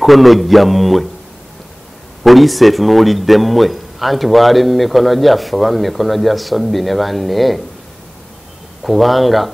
mikono gyammwe. Poliisi etunuulidde mmwe. Anti bwali mu mikono gyaffe oba mu mikono gya sobbi ne banne kubanga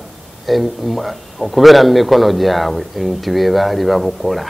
okubeera mu mikono gyabwe nti be baali babukola.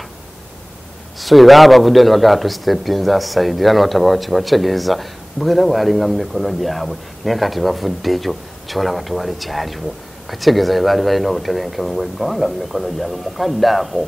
So bwe baba bavudde ne bagala tusitepinza aside era notabawo kibategeeza bwera bwalinga mu mikono gyabwe naye kati bavuddeyo kyolaba tewali kyaliwo. Kakitegeeza bwe baali balina obutebenkevu bweggwanga mu mikono gyabwe mukadde ako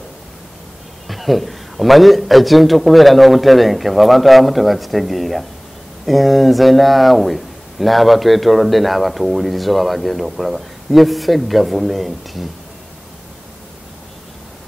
omanyi ekintu okubeera n'obutebenkevu abantu abamu tebakitegeera. Nze naawe n'abatwetolodde n'abatuwuliriza oba bagenda okulaba. Yeffe gavumenti.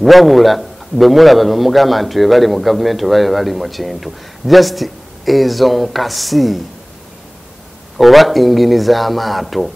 Wabula bwemulaba bemugamba nti webali mu gavumenti oba webali mu kintu. Just ezo nkasi oba ingini z'amaato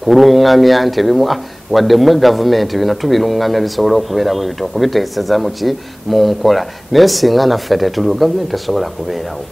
kuluŋŋamya nti ebimu ah, wadde mmwe gavumenti bino tubiruŋŋamya bisobole okubeera bwe bito okubiteeseza muki mu nkola. Naye singa naffe tetuliwo gavumenti esobola kubeerawo.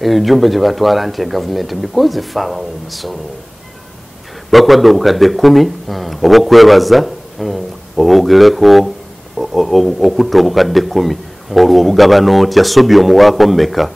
Eyo jumbe gye batwala nti egavumenti because fe abawo omusolo. Bakwadde obukadde kumi oba okwebaza oba ogereko o- o- okutta obukadde kumi. Olwo obugabana otya sobi omuwaako mmeka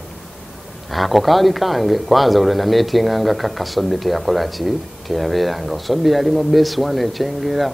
ako kaali kange kwanza olwe nameetinganga kakasobbi teyakola ki teyabeeranga osobbi yali mu besi wano ekyengera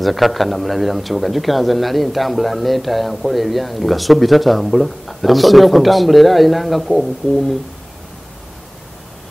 nze kakka namulabira mu kibuga. Jukira nze nali ntambula neetaya nkola ebyange. Nga sobi tatambula? Safe house. okutambula era ayinangako obukuumi.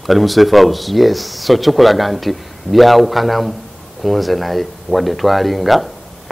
Ali mu safe house? Yes. So kikulaga nti byawukanamu kunze naye. Wadde twalinga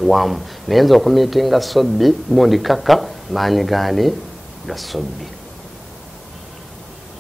wamu. Naye nze okumiitinga sobbi gundi kaka maanyi gaani ga sobbi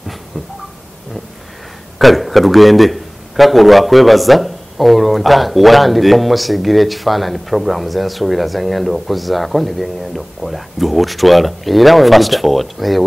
kale katugende. Kaka olwakwebaza? Olwo ntandika omusiigira ekifaananyi programu zensuubira zeŋŋenda okuzzaako ne byeŋŋenda okukola. Oba otutwala era we Fast mbita- forward. eh,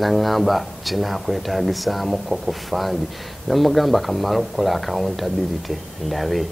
naŋŋamba kinakwetagisaamuko ku fandi namugamba kamala okukola accountability ndabe.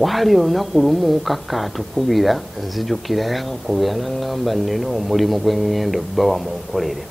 Waali olunaku lumu kaka atukubira nzijukira yankubira naŋŋamba nina omulimu gwe ŋŋenda obbawa mu nkolere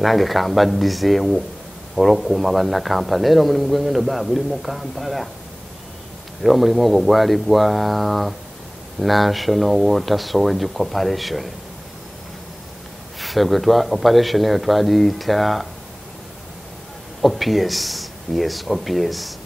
nange kambaddizeewo olwokukuuma bannakampala. Naye era omulimu gwe ŋŋenda obbaa guli mu kampala. Era omulimu ogwo gwali gwa national water sewage corporation. Ffe gwe operation eyo twagiyita ops yes ops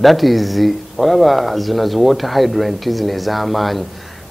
that is olaba zino zi water hydrant zino ez'amaanyi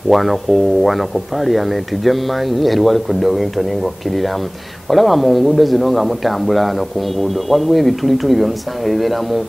wano ku wano ku parliament gyemmanyi eri wali ku dowinton ng'okkiriramu. Olaba mu nguudo zino nga mutambula wano ku nguudo waliwo ebitulituli byomusanga bibeeramu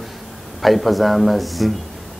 payipo z'amazzi.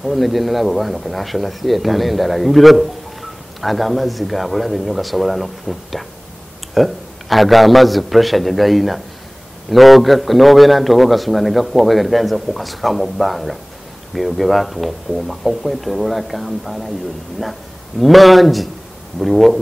Olona gye nalaba baano ku national theatre n'endala bye- mbiraba ago amazzi ga bulabe nnyo gasobola n'okutta Eh? ago amazzi pressure gye gayina. N'obeera nti oba ogasumira ne gakuwa bwega tegayinza kukasuka mu bbanga. Ge baatuwa okukuuma. Okwetoloola kampala yonna mangi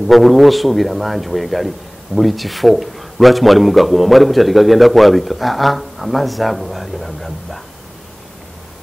gwe buli woosuubira mangi wegali buli kifo. Lwaki mwali mugakuuma mwali mutya tigagenda kwabika? Aa amazzi ago baali bagabba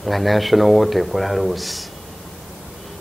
nga national water ekola loosi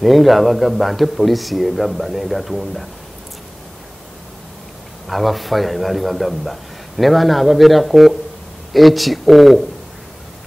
naye ngaabagabba nte poliisi yegabba negatunda abafaya ebaali bagabba. Ne bana ababeerako ho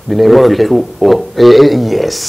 bino H2O. Eh, eh, yes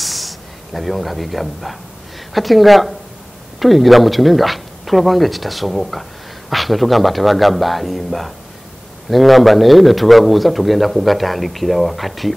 nabyo nga bigabba. Kati nga tuyingira mu kino nga ah, tulabanga ekitasoboka. Ah, netugamba tebagabba alimba. Neŋamba naye netubabuuza tugenda kugatandikira wakati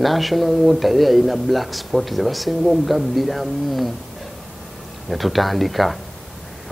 national water yo yalina black spot zebasinga okugabbiramu netutandika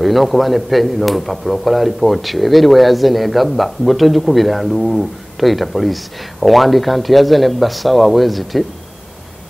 olina okuba ne peni n'olupapula okola lipooti eba eri weyaze negabba gwe togikubira nduulu toyita poliisi. Owandika nti yaze nebba ssaawa bwe ziti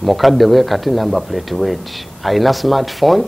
mukadde bwe kati number plate weti alina smartphone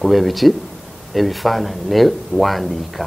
kuba ebiki? Ebifaananyi ne wandiika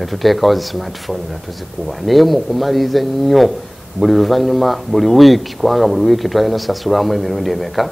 netuteekawo zi smartphone nga tuzikuba. Naye mukumaliriza ennyo buli luvanyuma buli wiiki kubanga buli wiiki twalina osasulwamu emirundi emeka?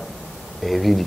Ebiri.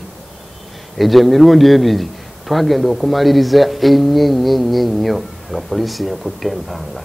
Egyo emirundi ebiri twagenda okumaliriza ennyo ennyo ennyo ennyo nga poliisi yekutte empanga.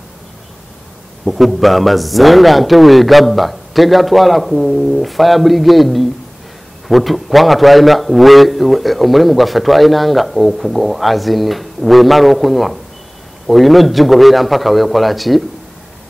Mukubba amazzi naye nga nte weegabba tegatwala ku fire brigade kubanga twalina omulimu gwaffe twalinanga azini wemala okunywa. Olina ogigoberera mpaka weekola ki?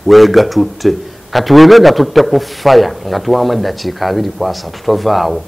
Weegatutte. Kati webe nga tutte ku faya nga tuwamu eddakiika abiri ku asatu tovaawo.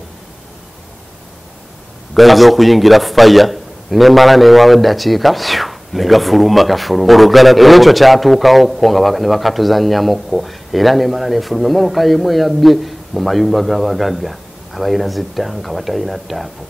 Gayinza okuyingira faya nemala newawo eddakiika negafuluma gafuluma. olugala era ekyo kyatuukawokko nga ne bakatuzanyamukko era nemala nefuluma. Emmotoka yemu eyabbye mu mayumba g'abagagga abalina zitanka batalina taapu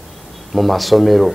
mu masomero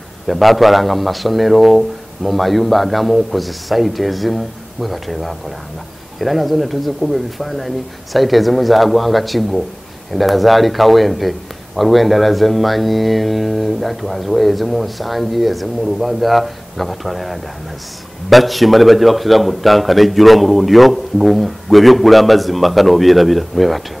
batwalanga mu masomero mu mayumba agamu ku zisaite ezimu bwe batyo bakolanga era nazo netuzikuba ebifaananyi saite ezimu zagwanga kigo endala zaali kawempe. Waliwo endala zemmanyi datwazwa ezimu nsangi ezimu lubaga nga batwalalaga amazzi bakima ne bajja bakutera mu tanka nejjula omulundi gumu. Gwe ebyoggula amazzi mu maka n'obyerabira bwe bakola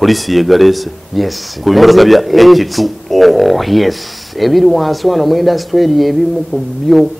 poliisi yegaleese yes. Ku bimoloka bya Ezi- H2O. Oh, yes. Ebiri wansi wano mu indasitry eri ebimu ku byo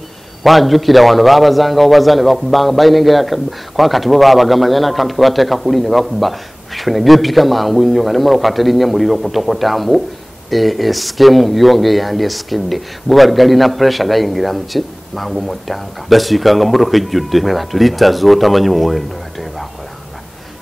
wanjukira wano babazanga obaza ne bakubanga balina engeri kwa kati bo baba bagamanya n'akantu ke bateeka kuli ne bakuba pyu, ne gepika mangu nnyo nga nemoloka terinnya muliro kutokotambu esikemu yo ngaeyandi esikidde bo bali- galina pressure gayingira muki mangu mu ttanka dakiika nga motoka ejjudde lita z'otamanyi muwendo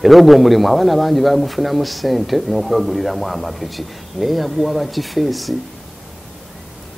era ogwo omulimu abaana bangi bagufunamu ssente n'okweguliramu amapiki naye yaguwa bakifeesi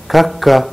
kakka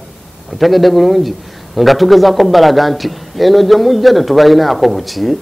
otegedde bulungi nga tugezako balaga nti eno gye mujja tetubalinaako buki?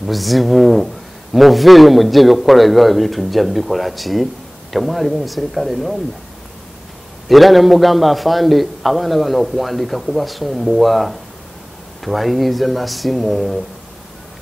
Buzibu. Muveeyo mujja ebyokukola ebibawo ebiri tujja bikola ki? Temwalimu musirikale n'omu. Era ne mugamba afande abaana bano okuwandiika kubasumbuwa tubayirize masimu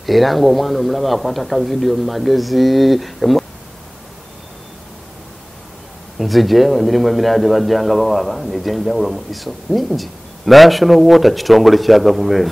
era ngaomwana omulaba akwata ka vidiyo mu magezi emu- nzijeyo emirimu emirala gye bajjanga bawa abaana egyenjawulo mu iso mingi. National water kitongole kya gavumenti.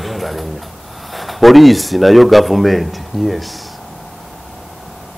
Poliisi nayo gavumenti. Yes.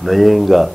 Naye nga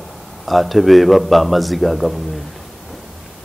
ate be babba amazzi ga gavumenti.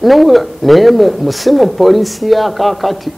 No- naye mu- musimu poliisi yakakati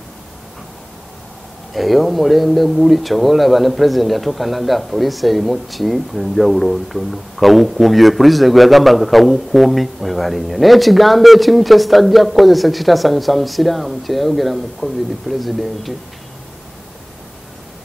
ey'omulembe guli kyoba olaba ne pulezidenti yatuukanaga poliisi erimu ki? Enjawulo ntono kawukuumi we pulezidenti gwe yagambanga kawukuumi. Webali nnyo naye ekigambo ekimu kyesitajja kukozesa kitasanyusa musiraamu kyeyayogera mu covid pulezidenti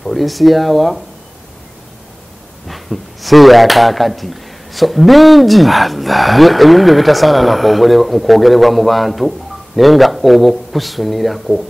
poliisi yawa si yakakati so bingi ebimu bye bitasaana nakwogerebwa mu bantu naye nga oba okusunirako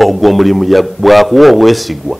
ogwo omulimu bwakuwa obwesigwa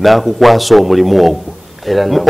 n'akukwasa omulimu ogwo.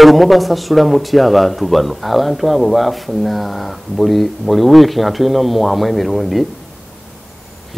Olwo mubasasula mutya abantu bano. Abantu abo bafuna buli wiiki nga tulina omuwamu emirundi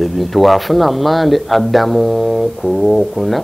Ebi- tuwafuna mande addamu ku lwokuna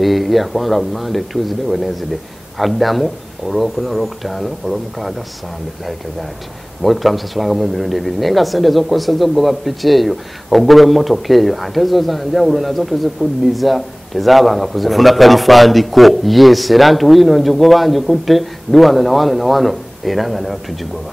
Eh, ya kubanga mande tuesday wednesday addamu olwokuna olwokutaano olwomukaaga sande like that muwiiki twamusasulangamu emirundi ebiri naye nga sente zokukozesa ogoba piki eyo ogoba emmotoka eyo ate zo zanjawulo nazo tuzikuddiza tezabanga kuzino ofuna kalifandiko yes era nti wiino njigoba njikutte ndi wano na wano na wano era nga nayo tugigoba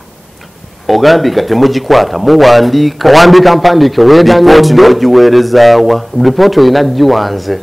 ogambye nga temugikwata muwandiika. Owandiika mpandiike lipooti weeganyadde n'ogiweerezaawa ripooti olina giwanze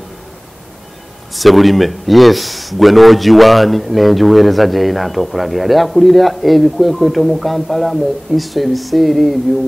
sebulime. Yes. Gwe n'ogiwaani. Nenjiweereza gyeyina ate okulaga. Yali akulira ebikwekweto mu kampala mu iso ebiseera ebyo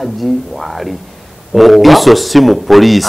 agi waali mu iso si mu poliisi?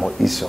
Mu iso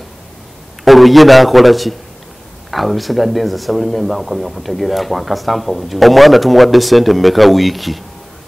olwo ye n'akola ki? Awo ebisigadde nze sebulime mba nkomya okutegeera kwankasitampa obujulizi omwana tumuwadde sente mumeka wiiki?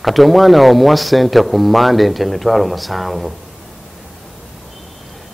Kati omwana omuwa sente ku mande nti emitwalo musanvu?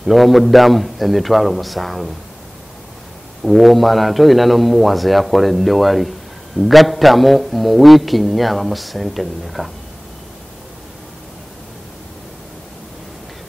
N'omuddamu emitwalo musanvu woomala nti olina n'omuwa ze yakoledde wali gattamu mu wiiki nnya abamu sente mmeka?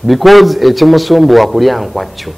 Because ekimusumbuwa kulya nkwakyo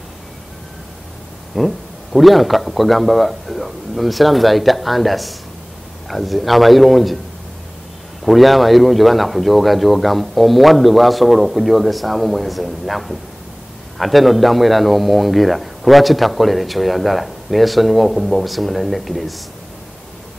Hmm? kulya nka- kwagamba ba- omusiraamu zayita andas amayirungi. Kulya amayirungi oba nakujogajogamu omuwadde bwasobola okujogesaamu mwezi ennaku ate noddamu era n'omwongera kulwaki takolere kyoyagala neyesonyiwa okubba obusimu nenekiresi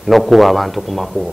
n'okuba abantu ku makubo.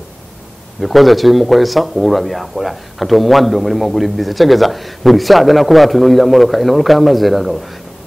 Because ekibimukozesa kubulwa byakola. Kati omuwadde omulimu oguli bize kyegeeza buli saa agenda kuba atunulira moloka eno moloka y'amazzi eragawa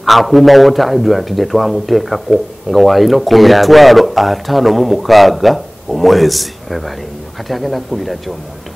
akuuma water hydrant gye twamuteekako nga walina ku mitwalo ataano mu mukaaga omwezi. Webale nnyo. Kati agenda kukubira ki omuntu?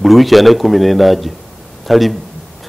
Buli wiiki yana ekumi n'enagi tali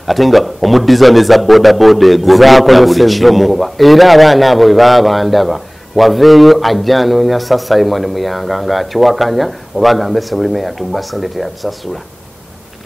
ate nga omuddiza ne za bodaboda egobye na buli zakozeseza kimu. okugoba era abaana abo bwe baba bandaba waveeyo ajja anoonya sa simon muyanga ng'akiwakanya oba agambe sebulime yatubba sente teyatusasula.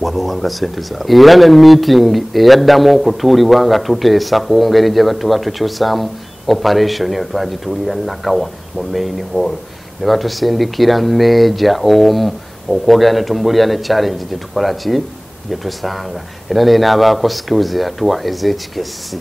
Wabawanga sente zaabwe. Era ne meeting eyaddamu okutuulibwa nga tuteesa ku ngeri gye batuba tukyusaamu operation eyo twagituulira nakawa mu main hall. Ne batusindikira meeja omu okwogera ne tumbulira ne challenge gye tukola ki gye tusanga. Era naye n'abaako skills yatuwa ez'ekikesi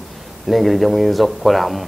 n'engeri gye muyinza okukolamu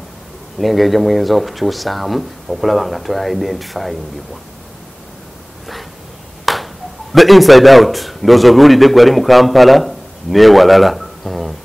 n'engeri gye muyinza okukyusaamu okulaba nga twaidentifyingibwa. The inside out ndowooza obiwulidde gwali mu kampala newalala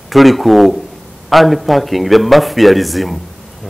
tuli ku unpacking the mafialism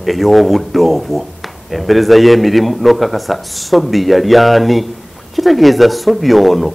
ey'obudde obwo. Empereza y'emirimu n'okakasa sobi yali ani? Kitegeeza sobi ono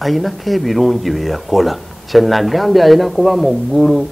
ayinako ebirungi bye yakola. Kyenagambye alina kuba mu ggulu.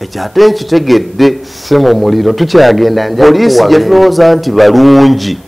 Ekyo ate nkitegedde. Si mu muliro tukyagenda poliisi gye tulowooza nti balungi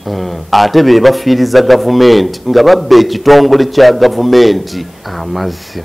ate be bafiiriza gavumenti nga babba ekitongole kya gavumenti. Amazzi.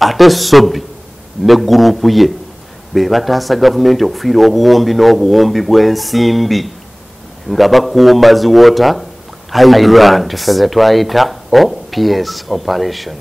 Ate sobi ne gurupu ye be bataasa gavumenti okufiira obuwumbi n'obuwumbi bw'ensimbi nga bakuuma ziwota hydrant. ffe ze twayita ops operation.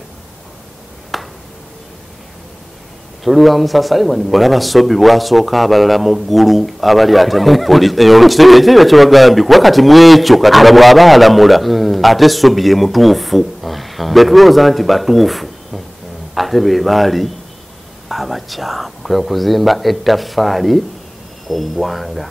Tuli wa musasa Simon olaba sobi bwasooka abalala mu ggulu abali ate mu polisi kyewagambye kuba kati mu ekyo kati nga bw'aba alamula ate sobi ye mutuufu. Betulowooza nti batuufu ate be baali abakyamu. Kwe kuzimba ettaffaali ku ggwanga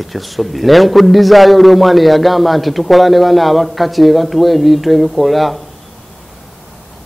ekyo sobi nenkuddizaayo oli omwana eyagamba nti tukola ne bana abakkaki be batuwa ebintu ebikola.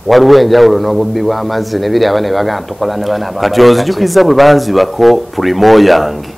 Waliwo enjawulo n'obubbi bw'amazzi nebiri aba ne bagamba tukola ne bana aba- kati onzijukiriza bwe banzibako primo yange.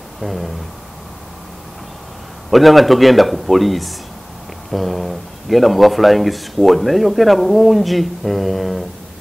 Olina nga ntogenda ku poliisi. Genda mu baflying squad nayeyogera bulungi.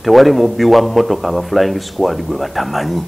Tewali mubbi wa mmotoka aba flying squad gwe batamanyi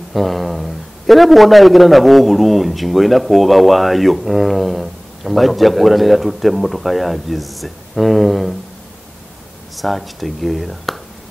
era bwonayogera nabo obulungi ng'olina kwoba waayo. Bajja kuwera neyatutte emmotoka yagizze. Mm. saakitegeera.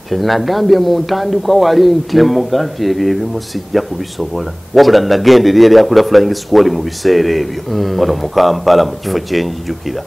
Kyenagambye mu ntandikwa wali nti nemuga nti ebyo ebimu sijja kubisobola. Wabula nagenda eri eryakula flying squad mu biseera ebyo. Wano mu kampala mu kifo kyenjijukira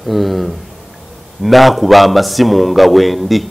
nakuba amasimu nga wendi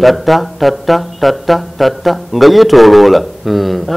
tata tata tata tata nga yeetoloola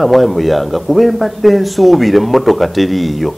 mwami muyanga kuba embadde ensuubire emmotoka teriiyo.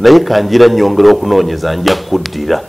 Naye kanjira nyongera okunoonyeza nja kuddira.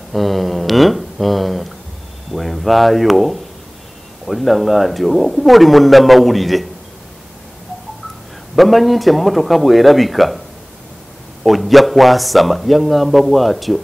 Bwenvaayo olinaga nti olwokuba oli munnamawulire bamanyi nti emmotoka bwerabika ojja kwasama. Yaŋŋamba bw'atyo.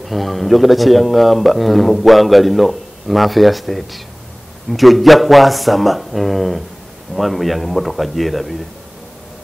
Njogera kye yaŋŋamba ndi mu ggwanga lino. Mafia state nti ojja kwasama. Omwami muyange emmotoka gyerabire.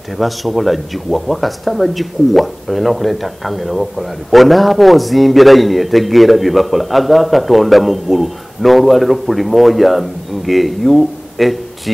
Tebasobola gikuwa kuba kasita bagikuwa olina okuleeta kamera oba okukola onaaba ozimbye layini etegeera bye bakola. Agakatonda mu ggulu. N'olwaliro pulimo yange uat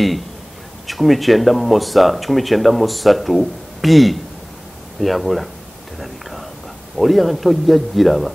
1993 p. Yabula. Terabikanga. Oli tojja giraba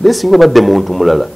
naye singa obadde muntu mulala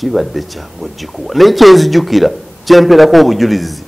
kibadde kyangu ogikuwa naye kyenzijukira kyemperako obujulizi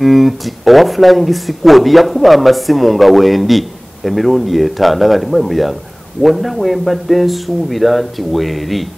nti owa flying squad yakuba amasimu nga wendi emirundi etaano nga nti mwemuyanga wonna wembadde nsuubira nti weeri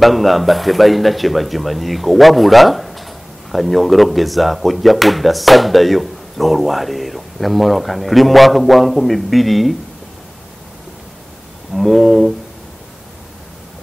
baŋŋamba tebalina kye bagimanyiiko wabula kanyongera okugezaako ojja kudda saddayo n'olwaleero. Tuli mu mwaka gwa nkumi bbiri mu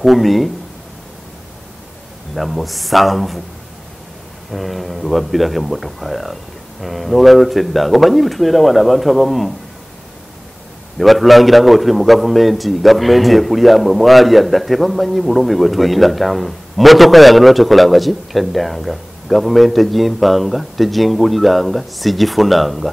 kumi na musanvu. Lwe babbirako emmotoka yange. N'olwaliro teddanga omanyi bitubeera wano abantu abamu ne batulangira nga bwe tuli mu gavumenti gavumenti ekulyamu mwali adda tebamanyi bulumi bwe tulina. Motoka yange nolwa tekolanga ki? Teddanga. Gavumenti tegimpanga teginguliranga sigifunanga.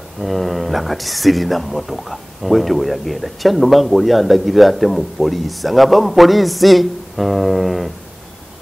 Nakati sirina mmotoka. Bwetyo bwe yagenda. Kyannuma ngaoli andagirira ate mu poliisi angava mu poliisi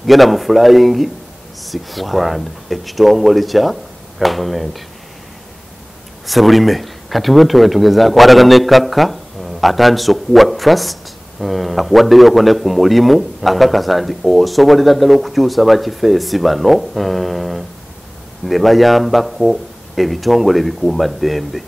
genda mu flying squad. ekitongole kya gavumenti sebulime kati bwetu wetugezaako okwatagana nekakka atandise okukuwa trust akuwaddeyoko ne ku mulimu akakasa nti osobolera ddala okukyusa bakifeesi bano ne bayambako ebitongole bikuumaddembe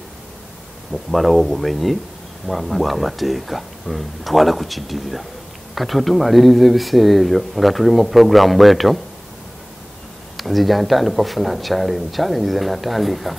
mu kumalawo obumenyi Bw'amateeka. bw'amateeka twala kukiddirira kati wetumaliriza ebiseera ebyo nga tuli mu programu bweto nzija ntandika okufuna challenge challenge ze natandika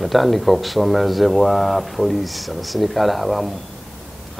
natandika okusomezebwa poliisi abasirikale abamu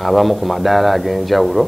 abamu ku madaala ag'enjawulo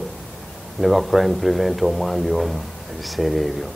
ne ba crime prevent omwambi omu ebiseera ebyo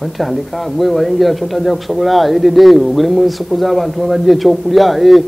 wetandika gwe wayingira kyotajja kusobola edede oguli mu nsuku z'abantu babajja ekyokulya eh.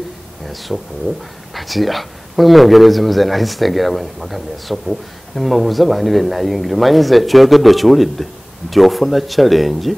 ensuku kati ah, mulimu engero ezimu ze nali zitegeera bwe magamba ensuku nemubabuuza bani benayingira omanyize kyogedde okiwulidde nti ofuna challenge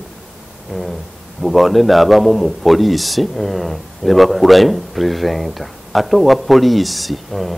mubawone n'abamu mu poliisi ne ba crime. Preventer. Ate owa poliisi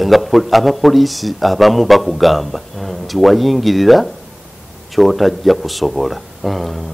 nga pol- abapoliisi abamu bakugamba nti wayingirira kyotajja kusobola.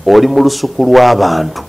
Oli mu lusuku lw'abantu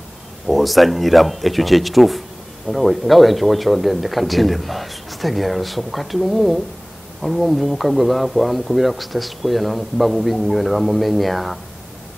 ozanyiramu ekyo kyekituufu nga we- nga wekyo kyogedde kati kitegeera lusuku kati lumu waliwo omuvubuka gwe bamukubira ku state square nebamukuba bubi nnyo ne bamumenya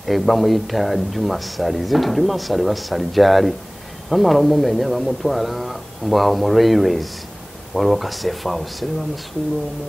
eh, bamuyita jumasali ziti jumasali basali gyali. Bamala omumenya bamutwala mbwawo mu railways. Waliwo ka safe house ne bamusuula omwo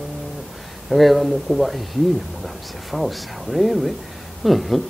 nga bamukuba nemugamba safe house awo railway? Mhm.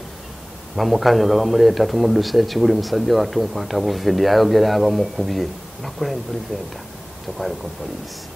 bamukanyuga bamuleeta tumuddusa ekibuli musajja watunkwata buvidi ayogera abamukubye. Bakola impreventa tekwaliko poliisi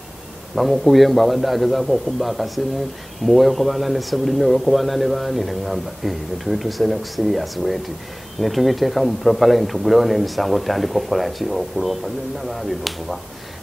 bamukubye mbu abadde agezaako okubba akasimu mbu wekobana ne sebulimi wekobana ne baani neŋamba bintu bituuse ne ku sirias bweti. Ne tubiteeka mu propaline tugulewo n'emisango tutandika okukolaki okuloopa byonna baabivuvuba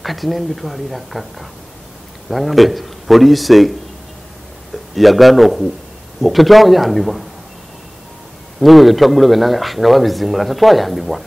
kati nembitwalira kakka. Eh, poliisi yagaana tetwayambibwa. Niwe betwaggula benanga nga babizimula tetwayambibwa.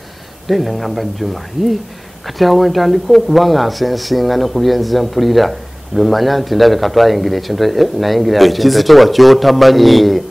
Then neŋamba juma "Yi, kati awo entandika okuba nga nsensinga ne ku byenzize mpulira bemanya nti ndabe katwayingira ekintu eh, nayingira ekizitowa kyotamanyi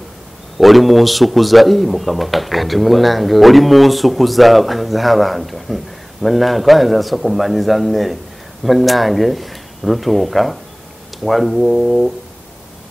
Eh. oli mu nsuku za mukama katonda oli mu nsuku za z'abantu munange kwanza nsooka okumanyiza mmere. Munange lutuuka waliwo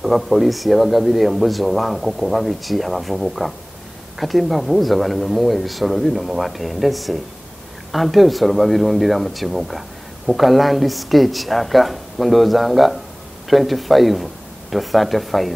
abapoliisi yabagabira embuzi oba nkoko oba biki abavubuka. Kati mbabuuza bano memuwa ebisolo bino mubatendese ante ebisolo babirundira mu kibuga. Ku ka land sketch aka ndowooza nga 25 to 35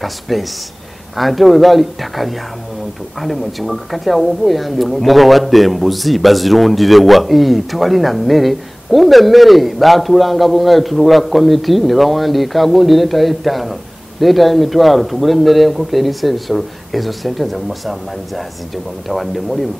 ka space. Ate we bali ttaka lya muntu. Andi mu kibuga kati awo oba oyambye mubawadde embuzi bazirundirewa tewali na mmere. Kumbe emmere batulanga bunga etutula komiti ne bawandiika gundi leetayo ettaano. Leetayo emitwalo tugule emmere enkoko eriisa ebisolo. Ezo sente ze mumusaba mumanyiza azijja gwe mutawadde mulimu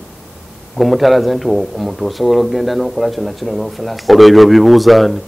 gwe mutalaze nti omuntu osobola okgenda n'okola kyonna kino n'ofuna olwo ebyo bibuuzaani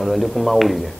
olwo ndi ku mawulire.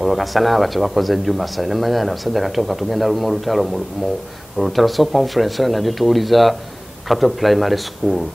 Olwo kasana aba kyebakoze ejumasa nemanya na basajja katooka tugenda mu olutalo olutalo so conference eyo nagituwuliza katwe primary school.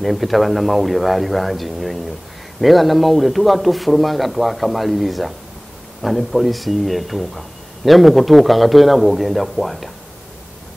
Nempita bannamawulire baali bangi nnyo nnyo. Naye bannamawulire tuba tufuluma nga twakamaliriza nga ne poliisi yiyo etuuka naye mu kutuuka nga tolina gwogenda kukwata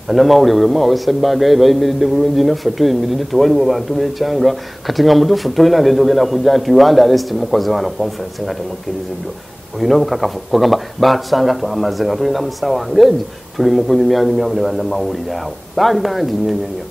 bannamawulire buli omu awesa ebbaaga ye bayimiridde bulungi naffe tuyimiridde tewaliwo bantu bekyanga kati nga mutuufu tolina ngeri gyogenda kujja nti uganda arest mukoze wano conference nga temukkiriziddwa. Olina obukakafu kugamba batusanga twamaze nga tulina musawa ngeegi tuli mu kunyumyanyumyamu ne bannamawulire awo baali bangi nnyo nnyo nnyo.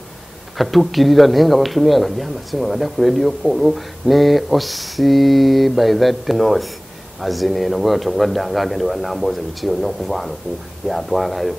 Katukkirira naye nga batunira bajja amasimu badda ku radio call ne osi by that north. Azina eno bwetyo ngaddanga agende wanambooze biki yonna okuva wano ku yatwalayo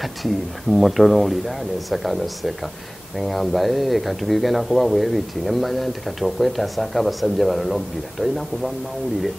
kati. Mutonuulira nenseka noseka neŋamba "Eh, kati bigenda kuba bwe biti nemmanya nti kati okwetaasaako abasajja bano noggira tolina kuva mu mawulire.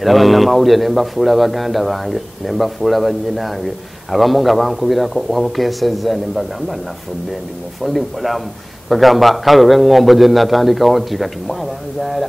Era bannamawulire ne mbafuula baganda bange ne mbafuula bannyinange abamu nga bankubirako wabukesezza ne mbagamba nafudde ndi mufu ndi mulamu. Bagamba kale olw'eŋŋombo gye natandikawo nti kati mwabanzaala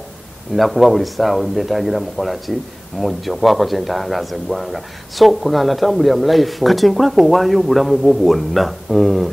nakuba buli ssaawa mbetagira mukola ki mujja okubaako kyentangaza eggwanga. So kugamba natambulira mu life kati nkulaba owaayo obulamu bwo bwonna. Mm.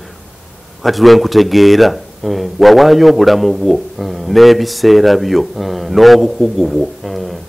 kati lwenkutegeera wawaayo obulamu bwo n'ebiseera byo n'obukugu bwo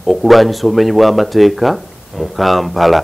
okulwanyisa obumenyi bw'amateeka mu kampala.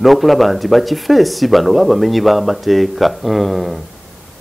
N'okulaba nti bakifeesi bano babamenyi b'amateeka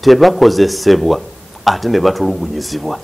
tebakozesebwa ate ne batulugunyizibwa.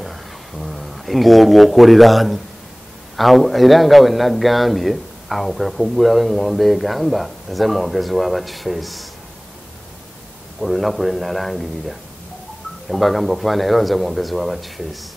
Ng'olwo okoleraani Awo- era nga we nagambye awo kwe kuggulawo eŋŋombe egamba nze mwogezi w'abakifeesi ku lunaku lwe nalangirira embagamba okuba naero nze mwogezi w'abakifeesi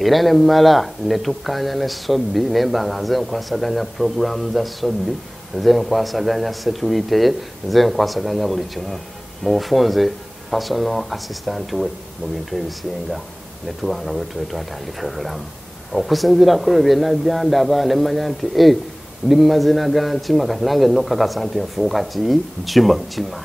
era ne mmala ne tukkaanya ne sobbi naye mba nga nze nkwasaganya puroguramu za sobbi nze nkwasaganya security ye nze nkwasaganya buli kimu. Mu bufunze personal assistant we mu bintu ebisinga ne tuba nga bwe tube twatandika obulamu okusinziira ku ebyo byenajja ndaba ne mmanya nti e ndi mumazina ga nkima kati nange nokakasa nti nfuuka ki? Nkima. nkima.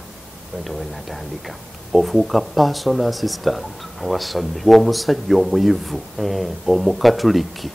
Bwento bwe natandika. Ofuuka personal assistant gweomusajja omuyivu omukatuliki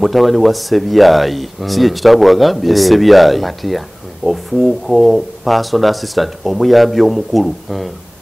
mutabani wa sebyayi si ekitabo wagambye sebyayi matiya ofuuka personal assistant omuyambi omukulu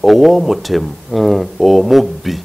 ow'omutemu omubbi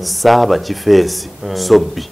saaba kifeesi sobbi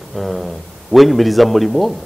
wenyumiriza mu mulimu ogwo?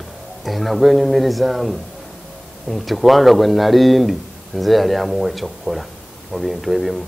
Nagwenyumirizaamu nti kubanga gwe nalindi nze yali amuwa ekyokukola mu bintu ebimu.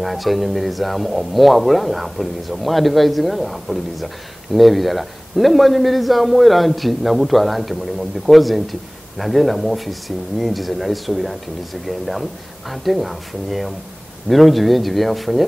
Nga nkyenyumirizaamu omuwabula nga mpuliriza omuadivisinga nga mpuliriza n'ebirala. Nemanyumirizaamu era nti nagutwala nti mulimu because nti nagenda mu ofiisi nyingi ze nali suubira nti ndizigendamu ate nga nfunyemu. Birungi bingi byenfunye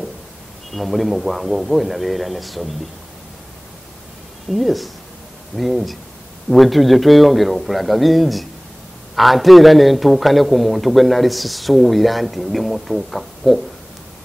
mu mulimu gwange ogwo wenabeera ne sobbi. Yes bingi. Gye tweyongera okulaga bingi ate era nentuuka ne ku muntu gwe nali sisuubira nti ndimutuukako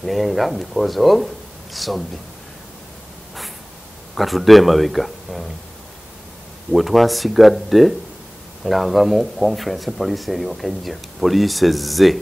naye nga because of sobbi katudde emabega. Wetwasigadde nga nva mu conference poliisi eryoka ejja poliisi ezze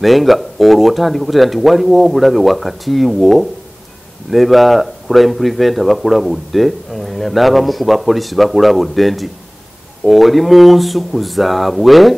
naye nga olwo otandika okutera nti waliwo obulabe wakati wo ne ba crime preventer bakulabudde Mm, n'abamu ku bapoliisi bakulabudde nti oli mu nsuku zaabwe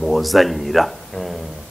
mwozanyira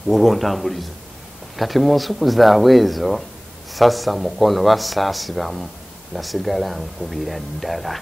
woba ontambuliza. Kati mu nsuku zaabwe ezo sassa mukono basaasibamu nasigala nkubira ddala.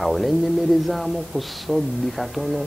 Awo nenyimirizaamu ku sobbi katono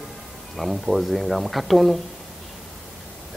namupozingamu katono.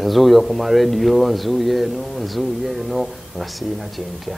Nzuuya ku marediyo nzuuya eno nzuuya eno nga siina kyentya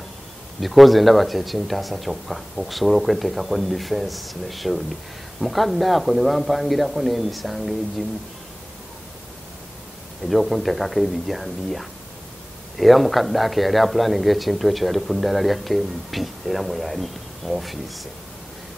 because ndaba kyekintaasa kyokka okusobola okweteekako defense ne shield mukadde ako ne bampangirako n'emisango egimu egyokunteekako ebijambiya. Era mukadde ake yali apulaninga ekintu ekyo yali ku ddala lya kmp era mwe yali mu ofiisi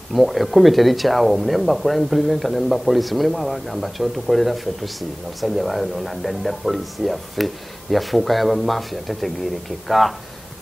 mu ekumi terikyawo nemba crime preventer nemba poliisi mulimu abagamba kyotukolera ffe tusiima. Abasajja bayonoona ddadda poliisi yaffe yafuuka yabamafia tetegerekeka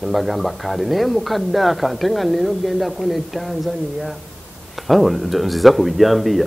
nembagamba kale naye mukadde aka nte nga nina ogendako ne tanzania. Nziza ku bijambiya.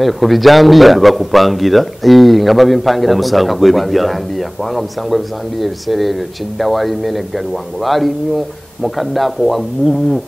Eh, ku bijambiya? Ogambe bakupangira. Ii, nga babimpangira Omusango gw'ebijambiya. bijambiya. Kubanga omusango gw'ebijambiya ebiseera ebyo kidda walime neggali wange baali nnyo mukadde ako waggulu.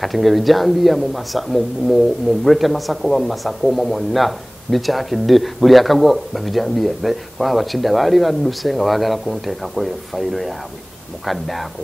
Kati ngaebijambiya mu Masa- mu- grete masaka oba mu masaka omwo mwonna bikyakidde. Buli akago babijambiya kubanga bakidda baali badduse nga baagala kunteekako eyo fayiro yaabwe mukadde ako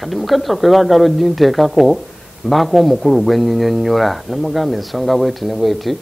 kati mukadde ako ebaagala oginteekako mbaako omukulu gwennyinnyonnyola namugamba ensonga bweti ne bweti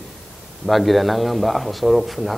bagira nangamba ah, osobola okufuna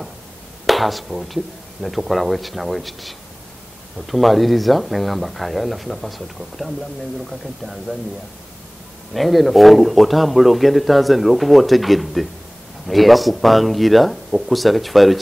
passport? Netukola bwekiti nabwekiti otumaliriza neŋamba kaya nafuna passport kwekutambula munenzirukako etanzania otambula ogende tanzania olwokuba otegedde Yes. bakupangira okukusako ekifairo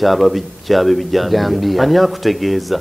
kyabebijambiya Jambiya. ani akutegeeza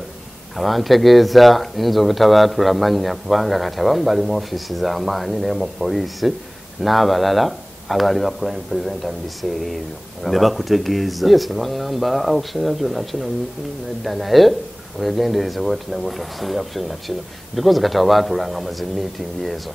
abantegeeza nyinza obutabaatula mannya kubanga kati abamu bali mu ofiisi z'amaanyi naye mu poliisi n'abalala abaali ba crime preventer mu biseera ebyo. Nga ne ba- bakutegeeza. Yes baŋŋamba okusinza kyona kino mm, nedda naye wegendereze bwoti ne bwoti okusinzira ku kino na kino. Because kati abo baatulanga mu zi meeting ezo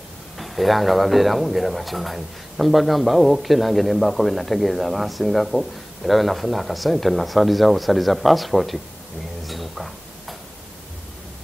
era nga babeeramu ngaera bakimanyi. Nambagamba oh, ok nange nembaako benategeeza abansingako era wenafuna akasente nasalizawo busaliza nenziruka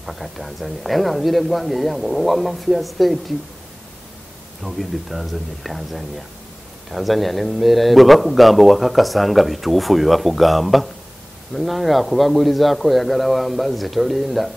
paka tanzania. Naye nga nvira eggwanga eyange olwowa mafia state. Ogende tanzania. Tanzania. Tanzania nembeerayo bwe bakugamba wakakasanga bituufu bye bakugamba munange akubagulizaako oyagala wambazze tolinda.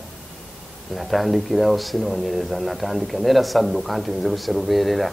Natandikirawo sinoonyereza natandika. Naye era sadduka nti nziruse lubeerera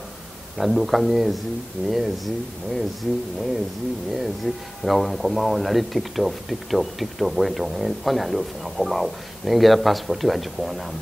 nadduka myezi myezi mwezi mwezi myezi. Nga wenkomawo nali tiktok tiktok tiktok wento on and off nga nkomawo naye ngaera passport bagikonamu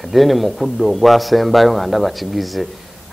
kadeni mukudde ogwasembayo nga ndaba kigize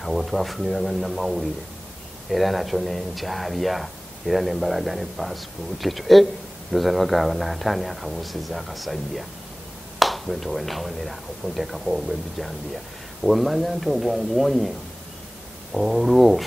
awo twafunira bannamawulire. Era nakyo nenkyabya era nembalaga ne passport. Ekyo e ndoza nebagaba naataani akabuusiza akasajja? Bwento wenawonera okunteekako ogwebijambiya wemmanya nti ogwo nguwonye olwo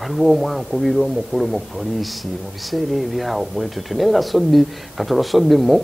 waliwo omwankubira omukulu mu poliisi mu biseera ebyawo bwetutu naye nga sobbi katolo sobbi mu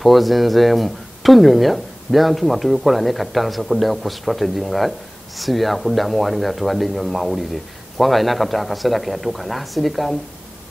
poozi nzeemu. Tunyumya byantuma tubikola naye katutandisa kuddayo ku strategy nga si byakuddamu wali nga tubadde nnyo mu mawulire. Kubanga alina akaseera keyatuuka n'asirikamu.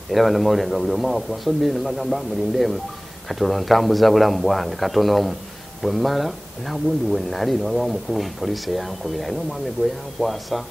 Era banemawulire nga buli omu awakubasobi nebagamba mulindeemu katono ntambuza bulamu bwange katono omu. Bwe mmala nagundi we nali newabawo omukulu mu poliisi eyankubira. Alina omwami gwe yankwasa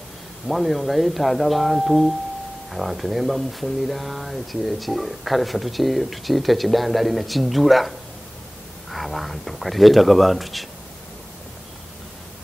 omwami oyo nga yeetaaga bantu abantu ne mbamufunira kale ffe tuki- tukiyita ekidandali nekijjula abantu. Kati yeetaga bantu ki?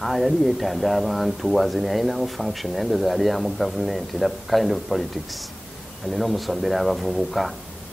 Ah, yali yeetaaga abantu wazini alinawo function naye ndoza yali yamu gavumenti that kind of politics. Alina omusombera abavubuka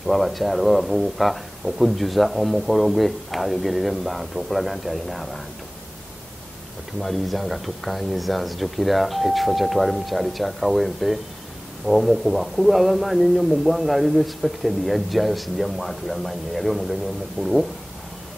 oba abakyala oba abavubuka okujjuza omukolo gwe ayogerere mu bantu okulaga nti alina abantu otumaliriza nga tukkanyiza nzijukira ekifo kyetwali mu kyali kya kawempe. Omu ku bakulu abamaanyi ennyo mu ggwanga ali respected yajjayo sijja mwatula manya yali omugenyi omukulu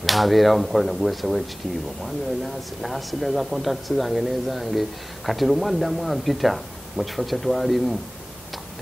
nabeerawo omukolo neguwesewo ekitiibwa. Omwami oyo nasi- nasigaza contacts zange nezange kati lumu addamu ampita mu kifo kyetwalimu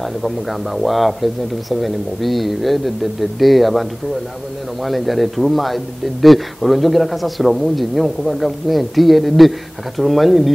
tandika mugamba wa president museveni mubi dededede abantu tubonaabonene omwana enjala etuluma dedede olwo njogera kasasiro mungi nnyo nkuba gavumenti edede akatulumanyi ndi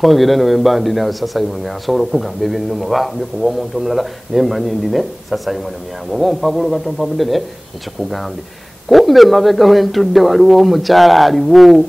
kongera newemba ndi nawe sasayimoni asobola okugamba ebinnuma oba bikuba omuntu omulala naye manyi ndi ne sasayimoni muyangu oba ompabulo batompabudde naye nkikugambye. Kumbe mabega wentudde waliwo omukyala aliwo?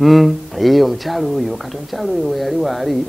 Mm. ee omukyala oyo kati omukyala oyo weyali waali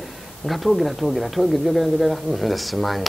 nga twogera twogera twogera njogera njogera. Mm, nze simanyi.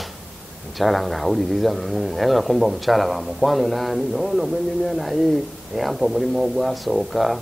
Omukyala ngaawuliriza mm, naye ngakumba omukyala bamukwano naani noono gwenyumya naye neyampa omulimu ogwasooka.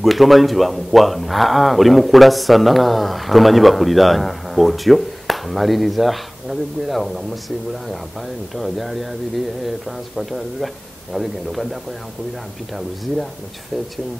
Gwe tomanyi nti bamukwano Ah, ah. oli mukulassana Ah, tomanyi bakuliraanye ah, ah. otyo amaliriza nga biggwerawo nga musiibula nga mpayo emitolo gyali abiri eh, transport abira nga bigenda ogaddako yankubira mpita luzira mu kifo ekimu.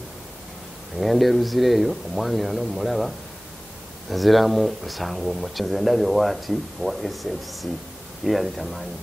Ngenda eruzira eyo omwami ono mulaba nziramu nsanga omuki nze ndabye owaati owa sfc ye yali tamanyi.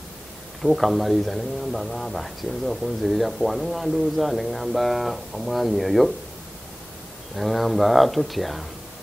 Tuuka mmaliriza neŋŋamba baaba kiyinza okunzirirako wano? Ŋandowooza neŋŋamba omwami oyo neŋŋamba tutya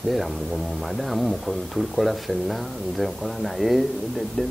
beera mugumu madamu tulikola ffenna nze nkola naye udedde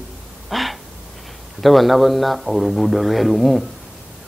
ate bonna bonna oluguudo lwe lumu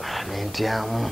Ah, nentyamu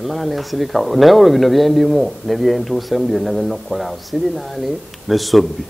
nemala nensirika naye olwo bino byendimu nebyentuusemu byonna byonna okukolaawo siri naani ne sobbi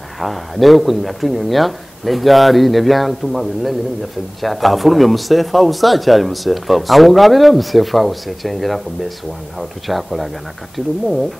naye okunyumya tunyumya negyali nebyantuma byonna emirimu gyaffe gikyatambula. afulumye mu safe house akyali mu safe house. Awo ngaabeera mu safe house ekyengera ku base one awo tukyakolagana kati lumu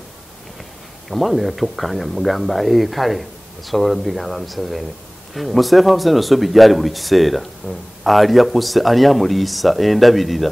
omwami oyo tukkanya mugamba "Eh, kale nsobola obigamba museveni. Mu safe house eno sobbi gyali buli kiseera. Alya kuse ani amuliisa endabirira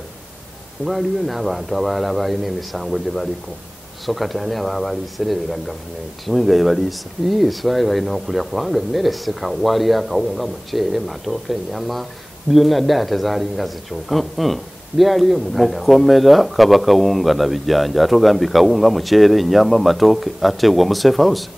ngaaliyo n'abantu abalala balina emisango gye baliko. So kati ani ababa baliiserebera gavumenti? Mwinga yebaliisa yes baali balina okulya kubanga emmere sika wali akawunga muceere matooke enyama byonna ddala tezalinga zikyuka. Byaliyo mukomera kaba kawunga na bijanja. Ate ogambye kawunga muceere nyama matooke ate wa mu safe house?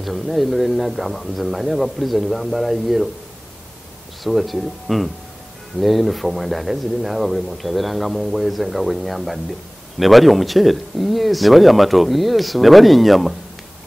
Nze munayino lwenagamba nze manyi abapurizoni bambala yero siwe kiri. Mm. Ne uniform endala ziri naye aba buli muntu yabeeranga mu ngoye ze nga bwe nyambadde ne balya omuceere? Ne balya amatooke? Ne balya ennyama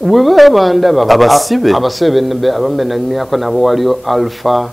bwe baba bandaba Abasibe? abasibe be- be- abamu benanyumyako nabo waliyo alpha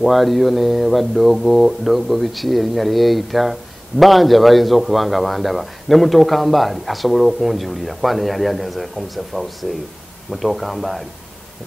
waliyo ne badogo dogo biki erinnya lyeyita bangi abayinza okuba nga bandaba. Ne mutokambaali asobola okunjulira kuba ne yali agenzeko musefause eyo. Mutokambaali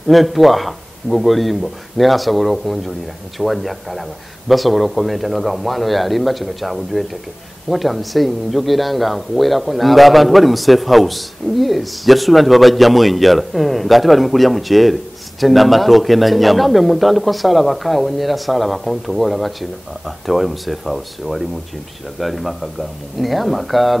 ne twaha gogolimbo naye asobola okunjulira nkiwajja kalaba basobola okomenta noga omwana oyo alimba kino kyabujweteke what am saying njogera nga nkuwerako ng'abantu bali mu safe house. Yes. Jatusuubira nti babajjamu enjala. Ng'ate bali mu kulya muceere n'amatooke na nyama nagambye mutandika saalabako awonyera saalabako ntuba olaba kino. Ah, ah, tewali mu safe house walimu kintu kiraga ali maka ga muntu naye amaka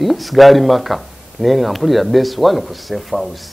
yes gaali maka. Naye nga mpulira base one ku safe house.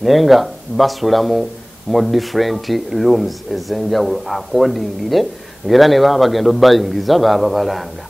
Naye nga basula mu mu different rooms ez'enjawulo accordingire ngaera ne baba bagenda obayingiza baba balanga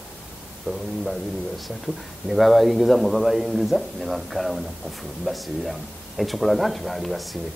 omu babiri basatu ne babayingiza mwe babayingiza ne baggalawo nakufulu basibiramu. Ekikulaga nti baali basibe.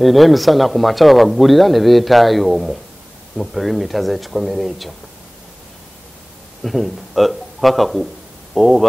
Naye emisana ku makya babaggulira ne beetaayo omwo mu perimita z'ekikomero ekyo. Eh, paka ku o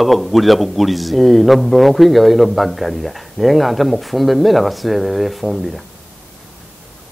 Eh, no- n'okuyinga balina obbaggalira naye nga nte mu kufumba emmere abasibe be beefumbira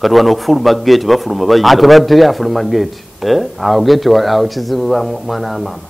kati wano okufuluma geeti bafuluma ate bayinga ba- teri afuluma geeti Eh? awo geeti awo kizibu ba mwana wa maama.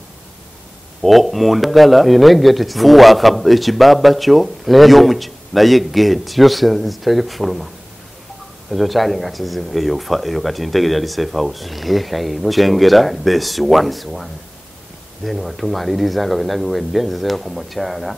Mundagala Eh, fuwa ekibaaba kyo Naye geeti teri kufuluma. Ekyo kyali nga kizibu. Eyo kati ntegere yali safe house. Kyengera base one. then wetumaliriza nga byonna biwedde nzizeyo ku mukyala.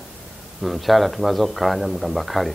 Omukyala tumaze okukalanya mugamba kale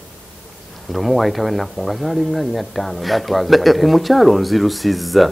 ndomu wayitawo ennaku nga zalinga nnya ttaano that was day. ku mukyalo nzirusizza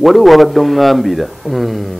waliwo wabadde oŋŋambira Mm.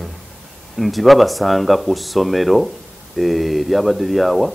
nti babasanga ku ssomero eh, lyabadde lyawa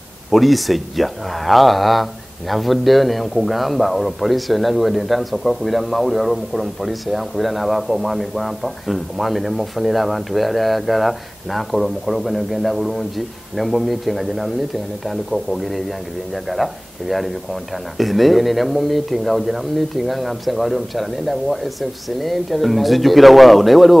poliisi ejja Ah, navuddeyo nenkugamba olwo poliisi yonna biwedde ntandisa okwekubira mu mawulire waliwo omukulu omupoliisi eyankubira n'abaako omwami gwampa omwami nemufunira abantu beyali ayagala nakola omukolo gwe negenda bulungi nemumiitinga gye namumiitinga netandika okwogera ebyange byenjagala ebyali bikontana. Eh, naye- ene nemumiitinga awo gye namumiitinga nga mpise nga wali omukyala nendabawa sfc nentebe nzijukira waawo. Naye waliwo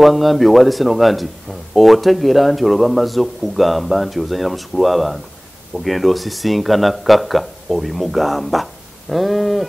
waŋŋambye owalese no nga nti otegeera nti olwo bamaze okukugamba nti ozanyira mu sukulu w'abantu ogenda osisinkana kaka obimugamba.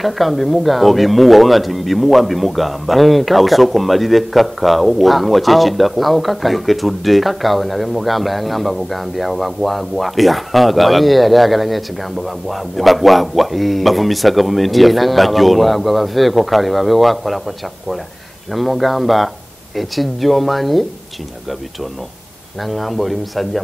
Kaka mbimugambe obimuwa wanga nti mbimuwa mbimugamba. Mm, kaka. awo sooka omalire kaka oba obimuwa ki ekiddako olyoke tudde kaka awo nabimugamba yaŋŋamba bugambi awo bagwagwa. Yeah, ha, ga- manyi yali ayagala nyo ekigambo bagwagwa. Bagwagwa. Bavumisa gavumenti yaffe bagwagwa baveeko kale babewakolako kyakkola. Namugamba ekijja omanyi kinyaga bitono naŋŋamba oli musajja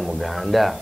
muganda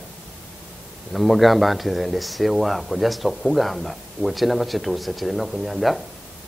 namugamba nti nze ndesseewaako just okugamba wekinaba kituuse kireme kunyaga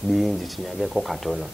bingi kinyageko katono.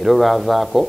Era olwavaako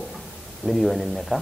miliyoni mmeka?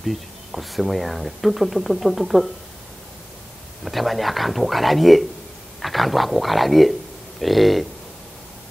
Bbiri ku ssimu yange. Tutututututu mutabani akantu okalabye akantu ako okalabye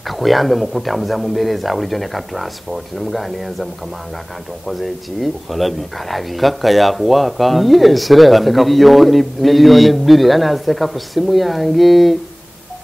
kakuyambe mu kutambuza mu mbeera eza bulijjo ne ka transport. Nemugana neyanza mukamanga akantu nkoze eki okalabye nkalabye kaka yakuwa akantu? Yes era ka yateeka ku- miliyoni miliyoni bbiri. Era naziteeka ku ssimu yange.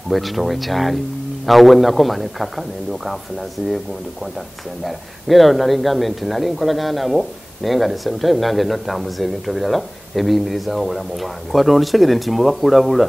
Bwe kito wekyali awo wenakoma ne kaka nendyoka nfuna ziri gundi contacts endala ngaera we nali ngambe nti nali nkolagana nabo naye nga the same time nange notambuza ebintu ebirala ebiyimirizawo obulamu bwange. Kwatono kitegere nti mubakulabula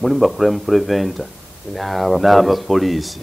mulimu ba crime preventer N'abapoliisi.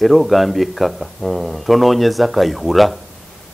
era ogambye kaka Mm. tonoonyeza kayihura.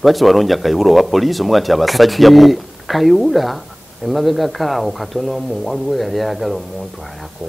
Lwaki walonja kayihura owa poliisi? Omuga nti abasajja bo. Kati kayuula emabegako awo katono omu waliwo yali ayagala omuntwalako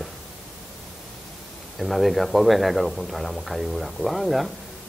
emabegako waliwo yali ayagala okuntwala mu kayuula kubanga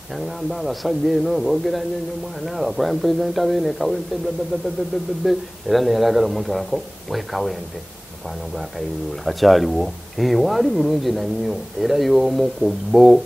yaŋŋamba abasajja eno boogera nnyo nnyo mwana abacrime preventa beene kawempe bebebebebebebe era neyali ayagala omuntwalako wekawempe mukwano gwa kayuula. Akyaliwo? Eh, waali bulungi nannyo era y'omu ku bo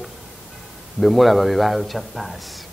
bemulaba be bayokya paasi.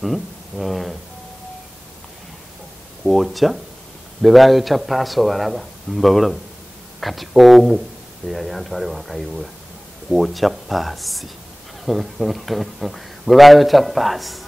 Hmm? Mm. kwokya? Be bayokya paasi obalaba. Mbabulaba kati omu eyali antwale wakayuula kwokya paasi. Gwe bayokya paasi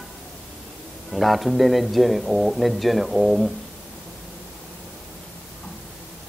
ng'atudde ne jene omu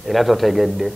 era totegedde.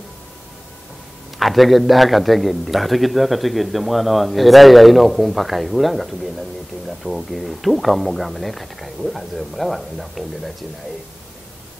Ategedde akategedde. Ategedde akategedde mwana wange era yalina okumpa kayuula nga tugenda miti nga twogere. Tuuka mumugamba naye kati kayuula nze mulaba ngenda kwogera ki naye?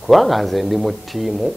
Kubanga nze ndi mu ttiimu.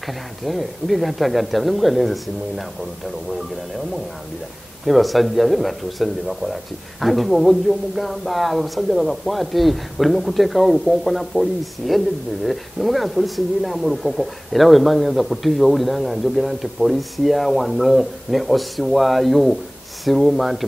Kati ate mbigattagatta nimugande nze simwinaako olutalo obweyogera naye omuŋŋambira ne basajja be batuuse ne bakola ki anti bwoba ojja omugamba abasajja babakwate olime kuteekawo olukonkona poliisi ededede nemugamba poliisi giinaamu olukoko era wemba ngenza ku tivi owulira nga njogera nti poliisi ya wano ne osi waayo siruma nti